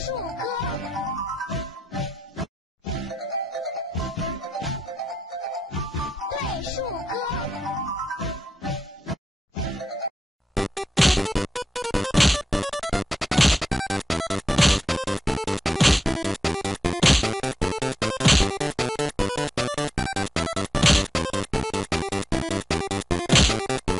树歌对树歌。